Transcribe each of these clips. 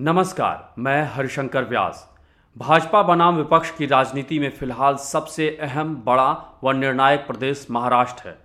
नमस्कार, मैं हरिशंकर व्यास। भाजपा बनाम विपक्ष की राजनीति में फ़िलहाल सबसे अहम, बड़ा व निर्णायक प्रदेश महाराष्ट्र है।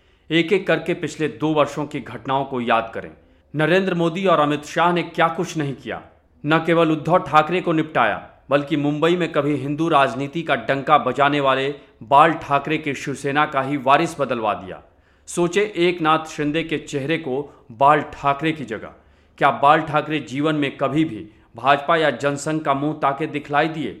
एक एक करके पिछले दो वर्षों की घटनाओं को याद करें। नरेंद्र मोदी और अमित शाह ने क्या कुछ नहीं किया? न केवल उद्धव ठाकरे को निपटाया, बल्कि मुंबई में कभी हिंदू राजनीति का डंका बजाने वाले बाल ठाकरे के शिवसेना का ही वारिस बदलवा दिया। सोचे एक नाथ शिंदे के चेहरे को बाल ठाकरे की जगह। क्या बाल ठाकरे जीवन में कभी भी भाजपा या जनसंघ का मुँह ताके दिखलाई दिए?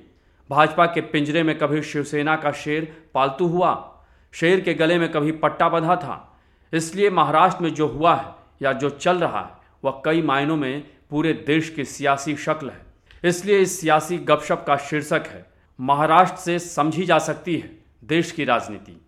भाजपा के पिंजरे में कभी शिवसेना का शेर पालतू हुआ? शेर के गले में कभी पट्टा बंधा था? इसलिए महाराष्ट्र में जो हुआ है या जो चल रहा है, वह कई मायनों में पूरे देश की सियासी शक्ल है। इसलिए इस सियासी गपशप का शीर्षक है, महाराष्ट्र से समझी जा सकती है देश की राजनीति।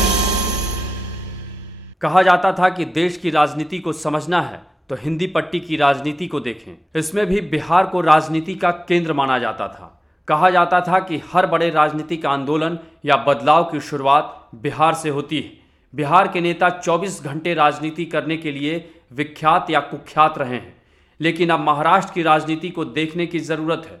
कहा जाता था कि देश की राजनीति को समझना है तो हिंदी पट्टी की राजनीति को देखें। इसमें भी बिहार को राजनीति का केंद्र माना जाता था। कहा जाता था कि हर बड़े राजनीतिक आंदोलन या बदलाव की शुरुआत बिहार से होती है। बिहार के नेता 24 घंटे राजनीति करने के लिए विख्यात या कुख्यात रहे हैं। लेकिन अब महाराष्ट्र की राजनीति को देखने की ज़रूरत है।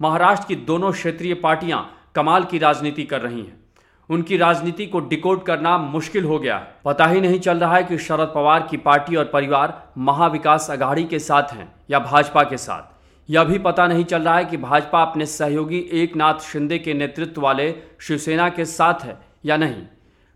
महाराष्ट्र की दोनों क्षेत्रीय पार्टियाँ कमाल की राजनीति कर रही हैं। उनकी राजनीति को डिकोड करना मुश्किल हो गया। पता ही नहीं चल रहा है कि शरद पवार की पार्टी और परिवार महाविकास अघाड़ी के साथ हैं या भाजपा के साथ। यह भी पता नहीं चल रहा है कि भाजपा अपने सहयोगी एक नाथ शिंदे के नेतृत्व वाले शिवसेना के साथ है या नहीं।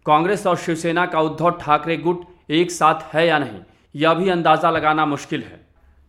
कांग्रेस और शिवसेना का उद्धव ठाकरे गुट एक साथ है या नहीं, यह भी अंदाज़ा लगाना मुश्किल है।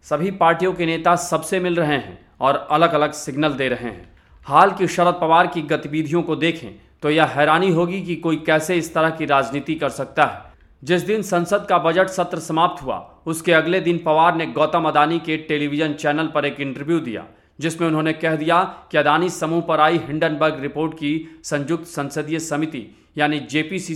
सभी पार्टियों के नेता सबसे मिल रहे हैं और अलग अलग सिग्नल दे रहे हैं। हाल की शरद पवार की गतिविधियों को देखें तो यह हैरानी होगी कि कोई कैसे इस तरह की राजनीति कर सकता है। जिस दिन संसद का बजट सत्र समाप्त हुआ, उसके अगले दिन पवार ने गौतम अदानी के टेलीविज़न चैनल पर एक इंटरव्यू दिया, जिसमें उन्होंने कह दिया कि अदानी समूह पर आई हिंडनबर्ग रिपोर्ट की संयुक्त संसदीय समिति, यानी जेपीसी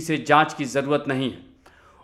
से जाँच की ज़रूरत नहीं है।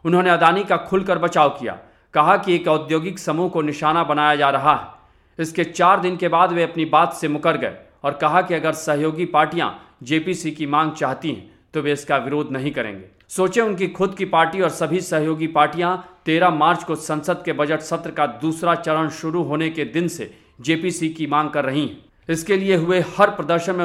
उन्होंने अदानी का खुलकर बचाव किया, कहा कि एक औद्योगिक समूह को निशाना बनाया जा रहा है। इसके चार दिन के बाद वे अपनी बात से मुकर गए। और कहा कि अगर सहयोगी पार्टियाँ जेपीसी की मांग चाहती हैं तो वे इसका विरोध नहीं करेंगे। सोचे उनकी खुद की पार्टी और सभी सहयोगी पार्टियाँ 13 मार्च को संसद के बजट सत्र का दूसरा चरण शुरू होने के दिन से जेपीसी की मांग कर रही हैं। इसके लिए हुए हर प्रदर्शन में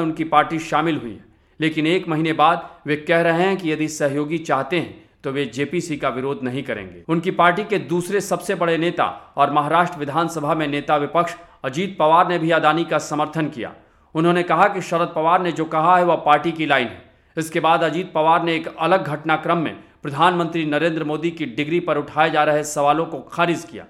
उनकी पार्टी शामिल हुई है। लेकिन एक महीने बाद वे कह रहे हैं कि यदि सहयोगी चाहते हैं तो वे जेपीसी का विरोध नहीं करेंगे। उनकी पार्टी के दूसरे सबसे बड़े नेता और महाराष्ट्र विधानसभा में नेता विपक्ष अजीत पवार ने भी अदानी का समर्थन किया। उन्होंने कहा कि शरद पवार ने जो कहा है वह पार्टी की लाइन है। इसके बाद अजीत पवार ने एक अलग घटनाक्रम में प्रधानमंत्री नरेंद्र मोदी की डिग्री पर उठाए जा रहे सवालों को खारिज किया।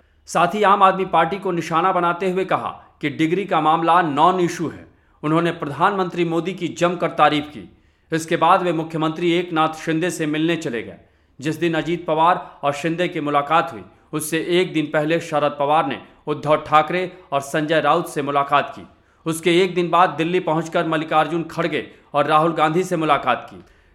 साथ ही आम आदमी पार्टी को निशाना बनाते हुए कहा कि डिग्री का मामला नॉन इशू है। उन्होंने प्रधानमंत्री मोदी की जमकर तारीफ़ की। इसके बाद वे मुख्यमंत्री एक नाथ शिंदे से मिलने चले गए। जिस दिन अजीत पवार और शिंदे की मुलाकात हुई, उससे एक दिन पहले शरद पवार ने उद्धव ठाकरे और संजय राउत से मुलाकात की। उसके एक दिन बाद दिल्ली पहुंचकर मल्लिकार्जुन खड़गे और राहुल गांधी से मुलाकात की।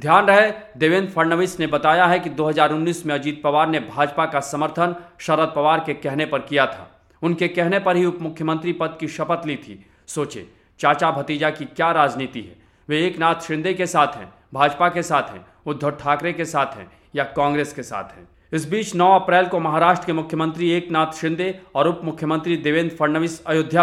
ध्यान रहे, देवेंद्र फडणवीस ने बताया है कि 2019 में अजीत पवार ने भाजपा का समर्थन शरद पवार के कहने पर किया था। उनके कहने पर ही उप मुख्यमंत्री पद की शपथ ली थी। सोचे चाचा भतीजा की क्या राजनीति है? वे एक नाथ शिंदे के साथ हैं, भाजपा के साथ हैं, उद्धव ठाकरे के साथ हैं या कांग्रेस के साथ हैं? इस बीच 9 अप्रैल को महाराष्ट्र के मुख्यमंत्री एक नाथ शिंदे और उप मुख्यमंत्री देवेंद्र फडणवीस अयोध्या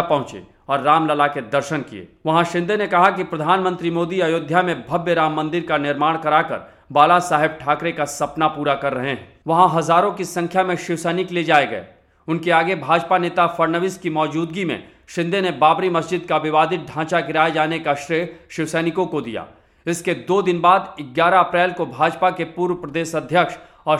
पहुँचे। और रामलला के दर्शन किए। वहाँ शिंदे ने कहा कि प्रधानमंत्री मोदी अयोध्या में भव्य राम मंदिर का निर्माण कराकर बाला साहेब ठाकरे का सपना पूरा कर रहे हैं। वहाँ हज़ारों की संख्या में शिव सैनिक ले जाए गए। उनके आगे भाजपा नेता फडणवीस की मौजूदगी में शिंदे ने बाबरी मस्जिद का विवादित ढांचा गिराए जाने का श्रेय शिवसैनिकों को दिया। इसके दो दिन बाद 11 अप्रैल को भाजपा के पूर्व प्रदेश अध्यक्ष और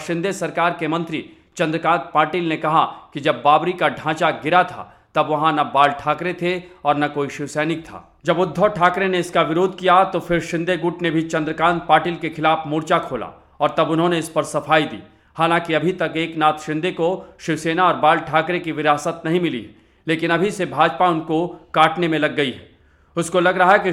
शिंदे सरकार के मंत्री चंद्रकांत पाटिल ने कहा कि जब बाबरी का ढांचा गिरा था तब वहाँ न बाल ठाकरे थे और न कोई शिवसैनिक था। जब उद्धव ठाकरे ने इसका विरोध किया तो फिर शिंदे गुट ने भी चंद्रकांत पाटिल के खिलाफ मोर्चा खोला और तब उन्होंने इस पर सफ़ाई दी। हालाँकि अभी तक एक नाथ शिंदे को शिवसेना और बाल ठाकरे की विरासत नहीं मिली लेकिन अभी से भाजपा उनको काटने में लग गई है। उसको लग रहा है कि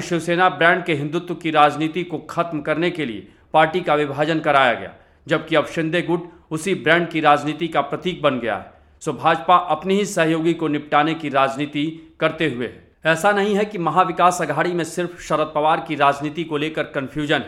शिवसेना ब्रांड के हिंदुत्व की राजनीति को खत्म करने के लिए पार्टी का विभाजन कराया गया, जबकि अब शिंदे गुट उसी ब्रांड की राजनीति का प्रतीक बन गया है। सो भाजपा अपनी ही सहयोगी को निपटाने की राजनीति करते हुए है। ऐसा नहीं है कि महाविकास अघाड़ी में सिर्फ़ शरद पवार की राजनीति को लेकर कन्फ्यूज़न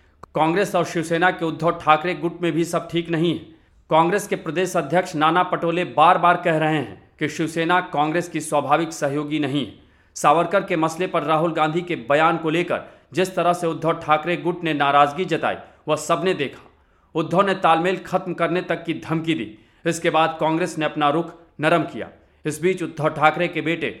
कांग्रेस और शिवसेना के उद्धव ठाकरे गुट में भी सब ठीक नहीं है। कांग्रेस के प्रदेश अध्यक्ष नाना पटोले बार बार कह रहे हैं कि शिवसेना कांग्रेस की स्वाभाविक सहयोगी नहीं है। सावरकर के मसले पर राहुल गांधी के बयान को लेकर जिस तरह से उद्धव ठाकरे गुट ने नाराज़गी जताई, वह सबने देखा। उद्धव ने तालमेल खत्म करने तक की धमकी दी। इसके बाद कांग्रेस ने अपना रुख नरम किया। इस बीच उद्धव ठाकरे के बेटे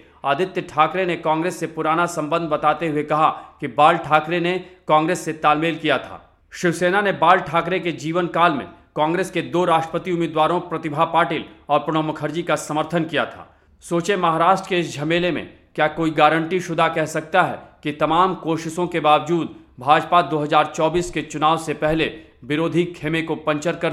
आदित्य ठाकरे ने कांग्रेस से पुराना संबंध बताते हुए कहा कि बाल ठाकरे ने कांग्रेस से तालमेल किया था। शिवसेना ने बाल ठाकरे के जीवन काल में कांग्रेस के दो राष्ट्रपति उम्मीदवारों प्रतिभा पाटिल और प्रणब मुखर्जी का समर्थन किया था। सोचे महाराष्ट्र के इस झमेले में क्या कोई गारंटी शुदा कह सकता है कि तमाम कोशिशों के बावजूद भाजपा 2024 के चुनाव से पहले विरोधी खेमे को पंचर कर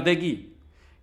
देगी?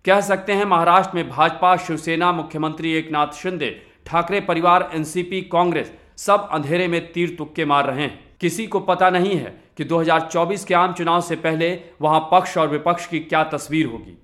कह सकते हैं महाराष्ट्र में भाजपा, शिवसेना, मुख्यमंत्री एकनाथ शिंदे, ठाकरे परिवार, एनसीपी, कांग्रेस सब अंधेरे में तीर तुक्के मार रहे हैं। किसी को पता नहीं है कि 2024 के आम चुनाव से पहले वहाँ पक्ष और विपक्ष की क्या तस्वीर होगी।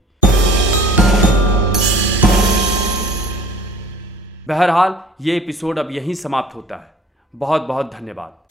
बहरहाल, ये एपिसोड अब यहीं समाप्त होता है। बहुत बहुत धन्यवाद।